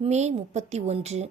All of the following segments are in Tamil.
மே முப்பத்தி ஒன்று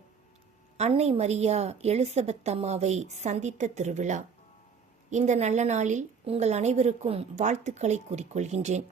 அன்னை மரியா எலிசபெத் அம்மாவை சந்தித்த திருவிழா. இந்த நல்ல நாளில் உங்கள் அனைவருக்கும் வாழ்த்துக்களை கூறிக்கொள்கின்றேன்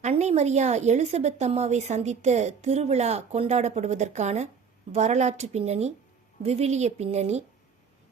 அன்னை மரியா எலிசபெத் அம்மாவை சந்தித்த திருவிழா கொண்டாடப்படுவதற்கான வரலாற்று பின்னணி விவிலிய பின்னணி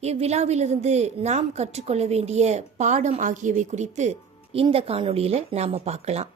இவ்விழாவிலிருந்து நாம் கற்றுக்கொள்ள வேண்டிய பாடம் ஆகியவை குறித்து இந்த காணொளியில் நாம் பார்க்கலாம்.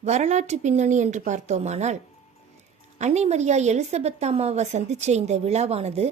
வரலாற்று பின்னணி என்று பார்த்தோமானால் அன்னை மரியா எலிசபெத் அம்மாவை சந்திச்ச இந்த விழாவானது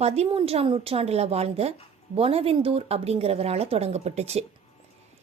பதிமூன்றாம் நூற்றாண்டில் வாழ்ந்த பொனவெந்தூர் அப்படிங்கிறவரால் தொடங்கப்பட்டுச்சு.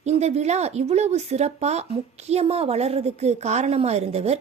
இந்த விழா இவ்வளவு சிறப்பாக முக்கியமாக வளர்றதுக்கு காரணமாக இருந்தவர்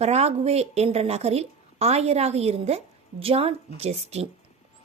பராகுவே என்ற நகரில் ஆயராக இருந்த ஜான் ஜெஸ்டின்.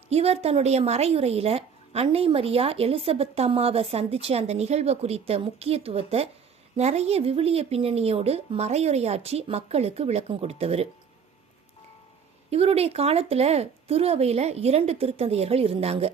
இவர் தன்னுடைய மறையுறையில் அன்னை மரியா எலிசபெத் அம்மாவை சந்திச்ச அந்த நிகழ்வை குறித்த முக்கியத்துவத்தை நிறைய விவிலிய பின்னணியோடு மறையுரையாற்றி மக்களுக்கு விளக்கம் கொடுத்தவர். இவருடைய காலத்துல திரு அவையில இரண்டு திருத்தந்தையர்கள் இருந்தாங்க.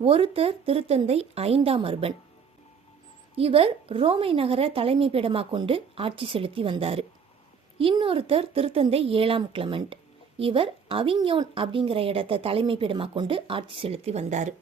ஒருத்தர் திருத்தந்தை ஐந்தாம் அர்பன். இவர் ரோமை நகர தலைமை பீடமாக கொண்டு ஆட்சி செலுத்தி வந்தார். இன்னொருத்தர் திருத்தந்தை ஏழாம் கிளமெண்ட். இவர் அவிஞோன் அப்படிங்கிற இடத்தை தலைமை பீடமாக கொண்டு ஆட்சி செலுத்தி வந்தார்.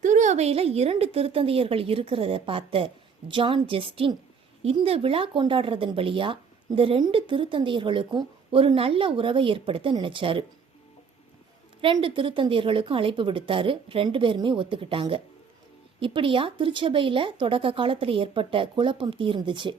திரு அவையில் இரண்டு திருத்தந்தையர்கள் இருக்கிறத பார்த்த ஜான் ஜஸ்டின் இந்த விழா கொண்டாடுறதன் வழியா இந்த ரெண்டு திருத்தந்தையர்களுக்கும் ஒரு நல்ல உறவை ஏற்படுத்த நினைச்சாரு. ரெண்டு திருத்தந்தையர்களுக்கும் அழைப்பு விடுத்தாரு. ரெண்டு பேருமே ஒத்துக்கிட்டாங்க. இப்படியா திருச்சபையில தொடக்க காலத்துல ஏற்பட்ட குழப்பம் தீர்ந்துச்சு.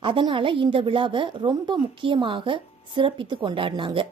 அதனால இந்த விழாவை ரொம்ப முக்கியமாக சிறப்பித்து கொண்டாடினாங்க.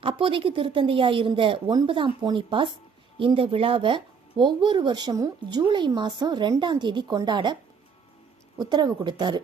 அப்போதைக்கு திருத்தந்தையா இருந்த ஒன்பதாம் போனிபாஸ் இந்த விழாவை ஒவ்வொரு வருஷமும் ஜூலை மாசம் ரெண்டாம் தேதி கொண்டாட உத்தரவு கொடுத்தாரு.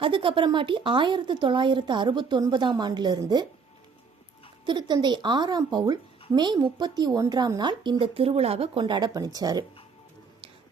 அதுக்கப்புறமாட்டி ஆயிரத்தி தொள்ளாயிரத்து அறுபத்தொன்பதாம் ஆண்டிலிருந்து திருத்தந்தை ஆறாம் பவுல் மே முப்பத்தி ஒன்றாம் நாள் இந்த திருவிழாவை கொண்டாட பணிச்சாரு.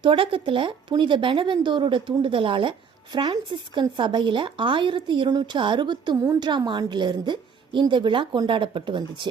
தொடக்கத்தில் புனித பெனவெந்தோரோட தூண்டுதலால் பிரான்சிஸ்கன் சபையில் ஆயிரத்தி இருநூற்று அறுபத்து மூன்றாம் ஆண்டிலிருந்து இந்த விழா கொண்டாடப்பட்டு வந்துச்சு.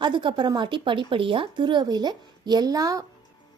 அதுக்கப்புறமாட்டி படிப்படியாக திருவையில் எல்லா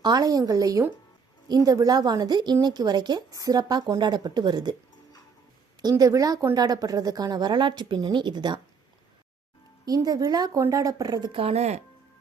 ஆலயங்கள்லையும் இந்த விழாவானது இன்னைக்கு வரைக்கும் சிறப்பாக கொண்டாடப்பட்டு வருது. இந்த விழா கொண்டாடப்படுறதுக்கான வரலாற்று பின்னணி இதுதான். இந்த விழா கொண்டாடப்படுறதுக்கான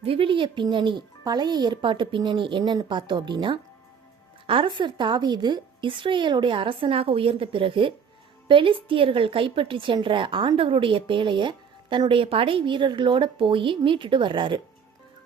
விவிலிய பின்னணி பழைய ஏற்பாட்டு பின்னணி என்னன்னு பார்த்தோம் அப்படின்னா அரசர் தாவீது இஸ்ரேலுடைய அரசனாக உயர்ந்த பிறகு பெலிஸ்தியர்கள் கைப்பற்றி சென்ற ஆண்டவருடைய பேழைய தன்னுடைய படை வீரர்களோட போய் மீட்டுட்டு வர்றாரு.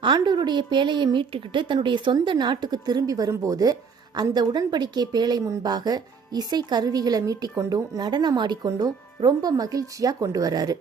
ஆண்டவருடைய பேழையை மீட்டுக்கிட்டு தன்னுடைய சொந்த நாட்டுக்கு திரும்பி வரும்போது அந்த உடன்படிக்கை பேழை முன்பாக இசை கருவிகளை மீட்டிக்கொண்டும் நடனமாடிக்கொண்டும் ரொம்ப மகிழ்ச்சியா கொண்டு வராரு.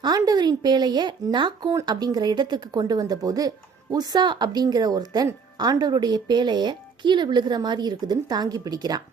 ஆண்டவரின் பேழைய நாக்கோன் அப்படிங்கிற இடத்துக்கு கொண்டு வந்தபோது உஷா அப்படிங்கிற ஒருத்தன் ஆண்டவருடைய பேழைய கீழே விழுகிற மாதிரி இருக்குதுன்னு தாங்கி பிடிக்கிறான்.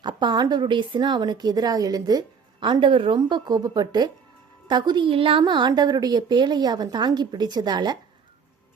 அப்ப ஆண்டவருடைய சினா அவனுக்கு எதிராக எழுந்து ஆண்டவர் ரொம்ப கோபப்பட்டு தகுதி இல்லாம ஆண்டவருடைய பேழையை அவன் தாங்கி பிடிச்சதால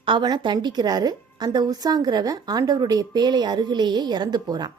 அவனை தண்டிக்கிறாரு. அந்த உஷாங்கிறவன் ஆண்டவருடைய பேழை அருகிலேயே இறந்து போறான்.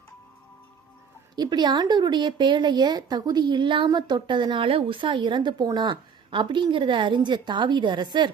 இப்படி ஆண்டவருடைய பேழைய தகுதி இல்லாம தொட்டதனால உஷா இறந்து போனா அப்படிங்கிறத அறிஞ்ச தாவீத அரசர்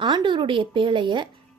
ஆண்டவருடைய பேழைய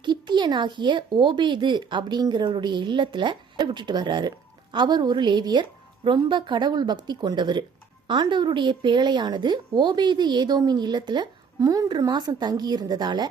கித்தியனாகிய ஓபேது அப்படிங்கிறவருடைய இல்லத்துல விட்டுட்டு வர்றாரு. அவர் ஒரு லேவியர் ரொம்ப கடவுள் பக்தி கொண்டவர். ஆண்டவருடைய பேழையானது ஓபேது ஏதோமின் இல்லத்துல மூன்று மாசம் தங்கி இருந்ததால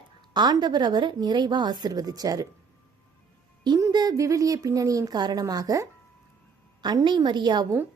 ஆண்டவர் அவரை நிறைவா ஆசிர்வதிச்சாரு. இந்த விவிலிய பின்னணியின் காரணமாக அன்னை மரியாவும்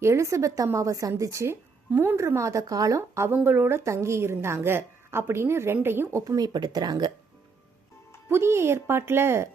எலிசபெத் அம்மாவை சந்திச்சு மூன்று மாத காலம் அவங்களோட தங்கி இருந்தாங்க அப்படின்னு ரெண்டையும் ஒப்புமைப்படுத்துறாங்க. புதிய ஏற்பாட்டில்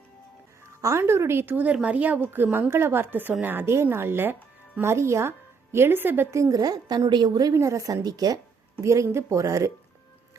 ஆண்டவருடைய தூதர் மரியாவுக்கு மங்கள வார்த்தை சொன்ன அதே நாளில் மரியா எலிசபெத்துங்கிற தன்னுடைய உறவினரை சந்திக்க விரைந்து போறாரு.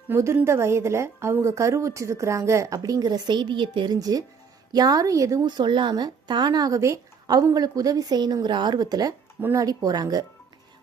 முதிர்ந்த வயதுல அவங்க கருவுற்றிருக்கிறாங்க அப்படிங்கிற செய்தியை தெரிஞ்சு யாரும் எதுவும் சொல்லாம தானாகவே அவங்களுக்கு உதவி செய்யணுங்கிற ஆர்வத்துல முன்னாடி போறாங்க.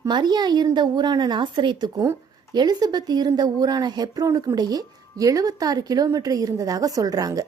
மரியா இருந்த ஊரான நாசரேத்துக்கும் எலிசபெத் இருந்த ஊரான ஹெப்ரோனுக்கும் இடையே எழுபத்தாறு கிலோமீட்டர் இருந்ததாக சொல்றாங்க.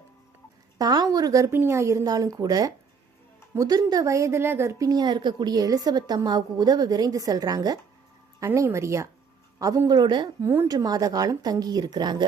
தான் ஒரு கர்ப்பிணியா இருந்தாலும் கூட முதிர்ந்த வயதுல கர்ப்பிணியா இருக்கக்கூடிய எலிசபெத் அம்மாவுக்கு உதவ விரைந்து செல்றாங்க அன்னை மரியா. அவங்களோட மூன்று மாத காலம் தங்கி இருக்கிறாங்க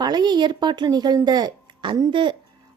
பழைய ஏற்பாட்டில் நிகழ்ந்த அந்த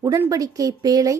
உடன்படிக்கை பேழை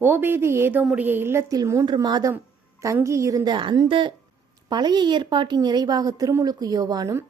ஓபேது ஏதோமுடைய இல்லத்தில் மூன்று மாதம் தங்கி இருந்த அந்த பழைய ஏற்பாட்டின் நிறைவாக திருமுழுக்கு யோவானும்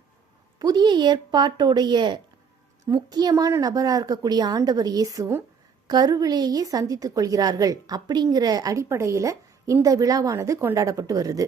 புதிய ஏற்பாட்டோடைய முக்கியமான நபராக இருக்கக்கூடிய ஆண்டவர் இயேசுவும் கருவிலேயே சந்தித்துக் கொள்கிறார்கள் அப்படிங்கிற அடிப்படையில் இந்த விழாவானது கொண்டாடப்பட்டு வருது.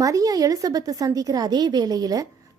மரியா எலிசபெத்தை சந்திக்கிற அதே வேளையில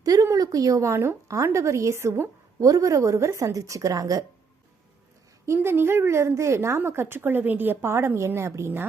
திருமுழுக்கு யோவானும் ஆண்டவர் இயேசுவும் ஒருவரை ஒருவர் சந்திச்சுக்கிறாங்க. இந்த நிகழ்விலிருந்து நாம கற்றுக்கொள்ள வேண்டிய பாடம் என்ன அப்படின்னா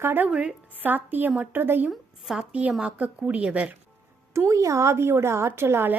கடவுள் சாத்தியமற்றதையும் சாத்தியமாக்க கூடியவர் தூய ஆவியோட ஆற்றலால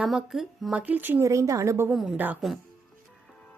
நமக்கு மகிழ்ச்சி நிறைந்த அனுபவம் உண்டாகும்.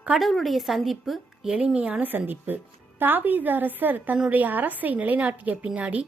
கடவுளுடைய சந்திப்பு எளிமையான சந்திப்பு. தாவீதரசர் தன்னுடைய அரசை நிலைநாட்டிய பின்னாடி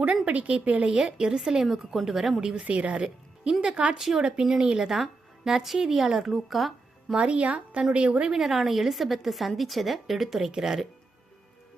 உடன்படிக்கை பேழைய எருசலேமுக்கு கொண்டு வர முடிவு செய்கிறாரு. இந்த காட்சியோட பின்னணியில தான் நற்செய்தியாளர் லூக்கா மரியா தன்னுடைய உறவினரான எலிசபெத்தை சந்திச்சதை எடுத்துரைக்கிறாரு.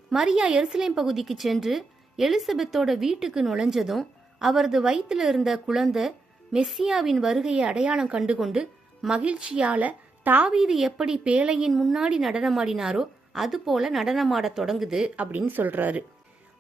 மரியா எருசலேம் பகுதிக்கு சென்று எலிசபெத்தோட வீட்டுக்கு நுழைஞ்சதும் அவரது வயிற்றில் இருந்த குழந்தை மெஸ்ஸியாவின் வருகையை அடையாளம் கண்டுகொண்டு மகிழ்ச்சியால தாவீது எப்படி பேழையின் முன்னாடி நடனமாடினாரோ அது போல நடனமாடத் தொடங்குது அப்படின்னு சொல்றாரு.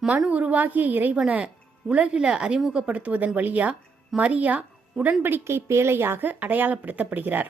மனு உருவாகிய இறைவனை உலகில அறிமுகப்படுத்துவதன் வழியா மரியா உடன்படிக்கை பேழையாக அடையாளப்படுத்தப்படுகிறார்.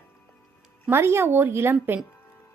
மரியா ஓர் இளம்பெண்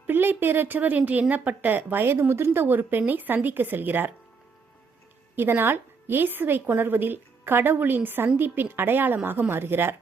பிள்ளை பேரற்றவர் என்று எண்ணப்பட்ட வயது முதிர்ந்த ஒரு பெண்ணை சந்திக்க செல்கிறார். இதனால் இயேசுவை கொணர்வதில் கடவுளின் சந்திப்பின் அடையாளமாக மாறுகிறார்.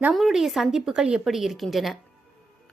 நம்மளுடைய சந்திப்புகள் எப்படி இருக்கின்றன?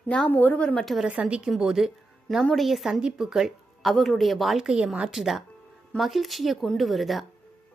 நாம் ஒருவர் மற்றவரை சந்திக்கும் போது நம்முடைய சந்திப்புகள் அவர்களுடைய வாழ்க்கையை மாற்றுதா? மகிழ்ச்சியை கொண்டு வருதா?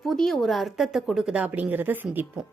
புதிய ஒரு அர்த்தத்தை கொடுக்குதா அப்படிங்கிறத சிந்திப்போம்.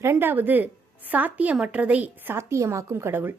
ரெண்டாவது சாத்தியமற்றதை சாத்தியமாக்கும் கடவுள்.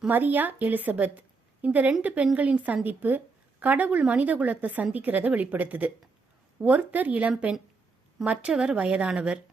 மரியா எலிசபெத் இந்த ரெண்டு பெண்களின் சந்திப்பு கடவுள் மனிதகுலத்தை சந்திக்கிறத வெளிப்படுத்துது. ஒருத்தர் இளம்பெண் மற்றவர் வயதானவர்.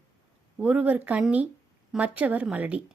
ஒருவர் கன்னி மற்றவர் மலடி.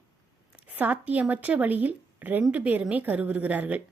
சாத்தியமற்ற வழியில் ரெண்டு பேருமே கருவுறுகிறார்கள்.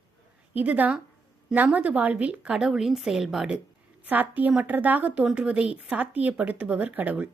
இதுதான் நமது வாழ்வில் கடவுளின் செயல்பாடு. சாத்தியமற்றதாக தோன்றுவதை சாத்தியப்படுத்துபவர் கடவுள்.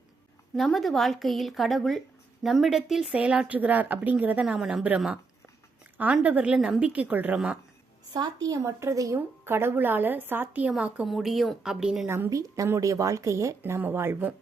நமது வாழ்க்கையில் கடவுள் நம்மிடத்தில் செயலாற்றுகிறார் அப்படிங்கிறத நாம் நம்புகிறோமா ஆண்டவரில் நம்பிக்கை கொள்கிறோமா சாத்தியமற்றதையும் கடவுளால் சாத்தியமாக்க முடியும் அப்படின்னு நம்பி நம்முடைய வாழ்க்கையை நாம் வாழ்வோம்.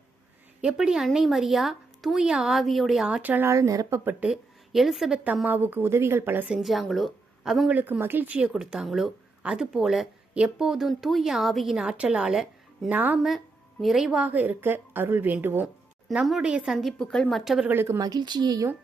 எப்படி அன்னை மரியா தூய ஆவியோடைய ஆற்றலால் நிரப்பப்பட்டு எலிசபெத் அம்மாவுக்கு உதவிகள் பல செஞ்சாங்களோ அவங்களுக்கு மகிழ்ச்சியை கொடுத்தாங்களோ அதுபோல எப்போதும் தூய ஆவியின் ஆற்றலால நாம நிறைவாக இருக்க அருள் வேண்டுவோம். நம்முடைய சந்திப்புகள் மற்றவர்களுக்கு மகிழ்ச்சியையும்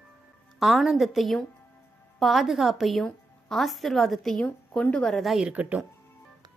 ஆனந்தத்தையும் பாதுகாப்பையும் ஆசிர்வாதத்தையும் கொண்டு வரதா இருக்கட்டும்.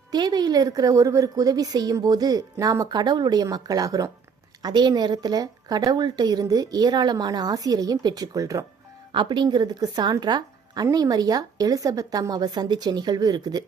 தேவையில் இருக்கிற ஒருவருக்கு உதவி செய்யும் போது நாம கடவுளுடைய மக்களாகிறோம். அதே நேரத்தில் கடவுள்கிட்ட இருந்து ஏராளமான ஆசிரியரையும் பெற்றுக்கொள்கிறோம் அப்படிங்கிறதுக்கு சான்றா அன்னை மரியா எலிசபெத் அம்மாவை சந்திச்ச நிகழ்வு இருக்குது.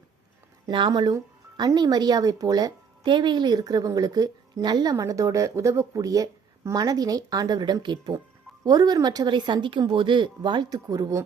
நாமளும் அன்னை மரியாவைப் போல தேவையில் இருக்கிறவங்களுக்கு நல்ல மனதோட உதவக்கூடிய மனதினை ஆண்டவரிடம் கேட்போம். ஒருவர் மற்றவரை சந்திக்கும் போது வாழ்த்து கூறுவோம்.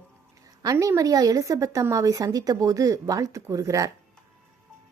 அன்னை மரியா எலிசபெத் அம்மாவை சந்தித்த போது வாழ்த்து கூறுகிறார்.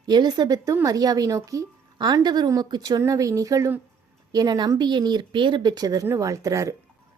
எலிசபெத்தும் மரியாவை நோக்கி ஆண்டவர் உமக்கு சொன்னவை நிகழும் என நம்பிய நீர் பேறு பெற்றவர்னு வாழ்த்துறாரு.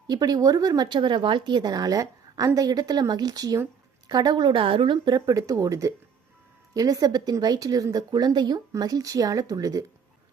இப்படி ஒருவர் மற்றவரை வாழ்த்தியதனால அந்த இடத்துல மகிழ்ச்சியும் கடவுளோட அருளும் பிறப்பெடுத்து ஓடுது. எலிசபெத்தின் வயிற்றில் இருந்த குழந்தையும் மகிழ்ச்சியால துள்ளுது.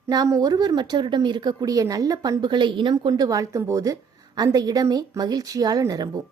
நாம ஒருவர் மற்றவரிடம் இருக்கக்கூடிய நல்ல பண்புகளை இனம் கொண்டு வாழ்த்தும் போது அந்த இடமே மகிழ்ச்சியால நிரம்பும்.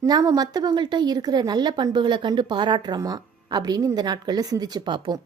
நாம மற்றவங்கள்ட்ட இருக்கிற நல்ல பண்புகளை கண்டு பாராட்டுறோமா? அப்படின்னு இந்த நாட்கள்ல சிந்திச்சு பார்ப்போம்.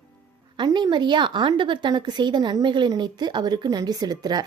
அன்னை மரியா ஆண்டவர் தனக்கு செய்த நன்மைகளை நினைத்து அவருக்கு நன்றி செலுத்துறார்.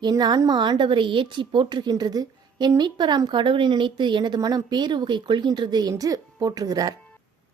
என் ஆன்மா ஆண்டவரை ஏற்றி போற்றுகின்றது என் மீட்பராம் கடவுளை நினைத்து எனது மனம் பேருவகை கொள்கின்றது என்று போற்றுகிறார்.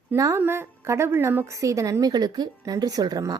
நாம கடவுள் நமக்கு செய்த நன்மைகளுக்கு நன்றி சொல்றோமா?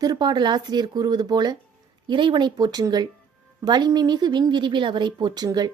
திருப்பாடல் ஆசிரியர் கூறுவது போல இறைவனை போற்றுங்கள் வலிமை மிகு விண்விரிவில் அவரை போற்றுங்கள்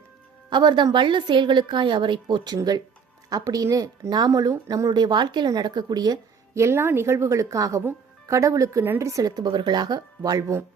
அவர்தம் வல்ல செயல்களுக்காய் அவரை போற்றுங்கள். அப்படின்னு நாமளும் நம்மளுடைய வாழ்க்கையில நடக்கக்கூடிய எல்லா நிகழ்வுகளுக்காகவும் கடவுளுக்கு நன்றி செலுத்துபவர்களாக வாழ்வோம்.